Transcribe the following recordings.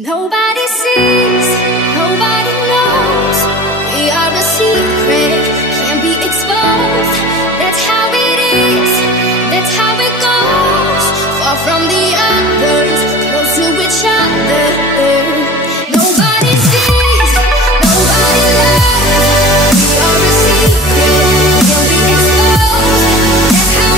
Nobody sees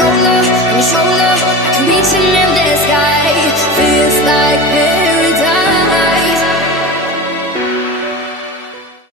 shoulder, on your shoulder